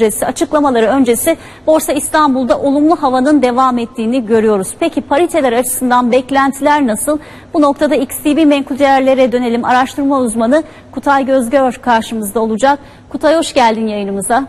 öncesi, açıklamaları öncesi Borsa İstanbul'da olumlu havanın devam ettiğini görüyoruz. Peki pariteler açısından beklentiler nasıl? Bu noktada XTB menkul değerlere dönelim. Araştırma uzmanı Kutay Gözgör karşımızda olacak. Kutay hoş geldin yayınımıza.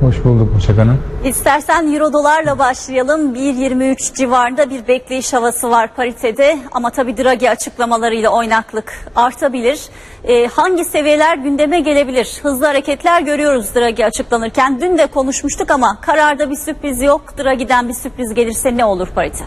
Hoş bulduk Başak Hanım. İstersen euro dolarla başlayalım. 1.23 civarında bir bekleyiş havası var paritede ama tabii Draghi açıklamalarıyla oynaklık artabilir. Ee, hangi seviyeler gündeme gelebilir? Hızlı hareketler görüyoruz Draghi açıklanırken. Dün de konuşmuştuk ama kararda bir sürpriz yok. Draghi'den bir sürpriz gelirse ne olur parite?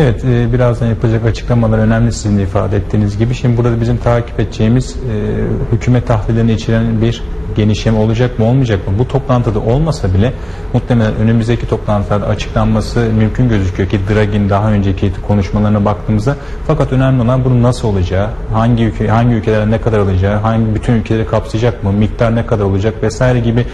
Evet, e, birazdan yapacak açıklamalar önemli sizin de ifade ettiğiniz gibi. Şimdi burada bizim takip edeceğimiz e, hükümet tahlillerini içeren bir genişleme olacak mı olmayacak mı? Bu toplantıda olmasa bile muhtemelen önümüzdeki toplantılarda açıklanması mümkün gözüküyor ki Draghi'nin daha önceki konuşmalarına baktığımızda fakat önemli olan bunun nasıl olacağı, hangi ülke hangi ülkelere ne kadar alacağı, hangi bütün ülkeleri kapsayacak mı, miktar ne kadar olacak vesaire gibi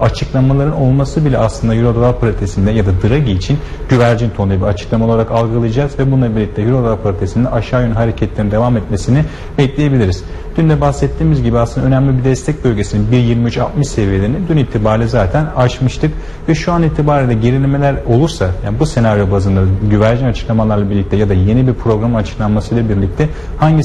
açıklamaların olması bile aslında Euro dolar paritesinde ya da Draghi için güvercin tonu bir açıklama olarak algılayacağız ve bununla birlikte Euro dolar paritesinin aşağı yönlü hareketlerin devam etmesini bekleyebiliriz. Dün de bahsettiğimiz gibi aslında önemli bir destek bölgesinin 1.23.60 seviyelerini dün itibariyle zaten aşmıştık ve şu an itibariyle gerilemeler olursa yani bu senaryo bazında güvercin açıklamalarla birlikte ya da yeni bir program açıklanmasıyla birlikte hangi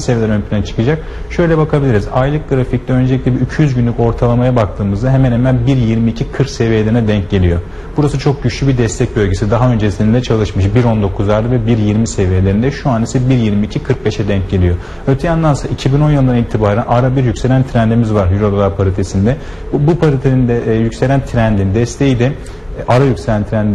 seviyeler ön plana çıkacak? Şöyle bakabiliriz. Aylık grafikte öncelikle bir 200 günlük ortalamaya baktığımızda hemen hemen 1.22.40 seviyelerine denk geliyor. Burası çok güçlü bir destek bölgesi. Daha öncesinde çalışmış 1.19'larda ve 1.20 seviyelerinde. Şu an ise 1.22.45'e denk geliyor. Öte yandan ise 2010 yılından itibaren ara bir yükselen trendimiz var Euro dolar paritesinde. Bu, bu paritenin de e, yükselen trendin desteği de e, ara yükselen trend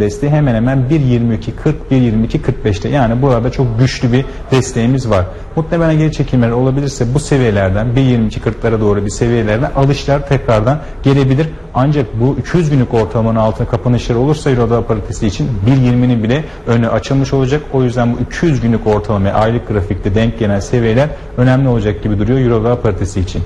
desteği hemen hemen 1.22.40 1.22.45'te yani burada çok güçlü bir desteğimiz var. Muhtemelen geri çekilmeler olabilirse bu seviyelerden 1.22.40'lara doğru bir seviyelerden alışlar tekrardan gelebilir. Ancak bu 200 günlük ortalamanın altına kapanışlar olursa Euro paritesi için 1.20'nin bile önü açılmış olacak. O yüzden bu 200 günlük ortalamaya aylık grafikte denk gelen seviyeler önemli olacak gibi duruyor Euro paritesi için.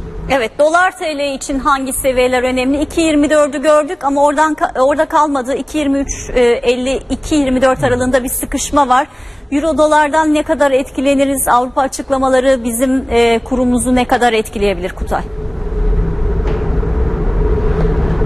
Evet dolar TL için hangi seviyeler önemli? 2.24'ü gördük ama oradan orada kalmadı. 2.23 e, 50 2.24 aralığında bir sıkışma var. Euro dolardan ne kadar etkileniriz? Avrupa açıklamaları bizim e, kurumuzu ne kadar etkileyebilir Kutay?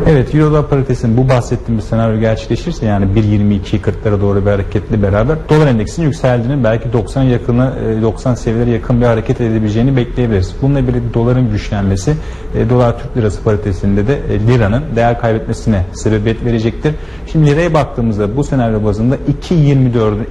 Evet Euro dolar paritesinin bu bahsettiğimiz senaryo gerçekleşirse yani 1.22-40'lara doğru bir hareketle beraber dolar endeksinin yükseldiğini belki 90 yakını e, 90 seviyelere yakın bir hareket edebileceğini bekleyebiliriz. Bununla birlikte doların güçlenmesi e, dolar Türk lirası paritesinde de e, liranın değer kaybetmesine sebebiyet verecektir. Şimdi liraya baktığımızda bu senaryo bazında 2.24'ün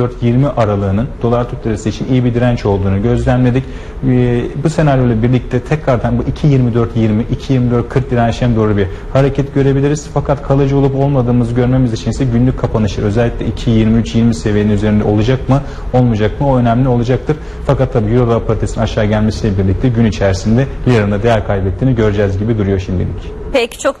2.24-20 aralığının dolar Türk lirası için iyi bir direnç olduğunu gözlemledik. E, bu senaryoyla birlikte tekrardan bu 2.24-20 2.24-40 dirençlerine doğru bir hareket görebiliriz. Fakat kalıcı olup olmadığımızı görmemiz için ise günlük kapanışlar özellikle 2.23-20 seviyenin üzerinde olacak mı olmayacak mı o önemli olacaktır. Fakat tabii Euro dolar paritesinin aşağı gelmesiyle birlikte gün içerisinde liranın değer kaybettiğini göreceğiz gibi duruyor şimdilik. Peki çok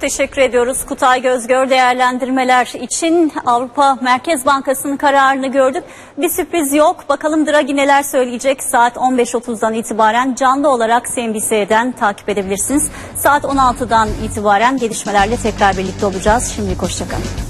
teşekkür ediyoruz Kutay Gözgör değerlendirmeler için Avrupa Merkez Bankası'nın kararını gördük. Bir sürpriz yok. Bakalım Draghi neler söyleyecek saat 15.30'dan itibaren canlı olarak CNBC'den takip edebilirsiniz. Saat 16'dan itibaren gelişmelerle tekrar birlikte olacağız. Şimdilik hoşçakalın.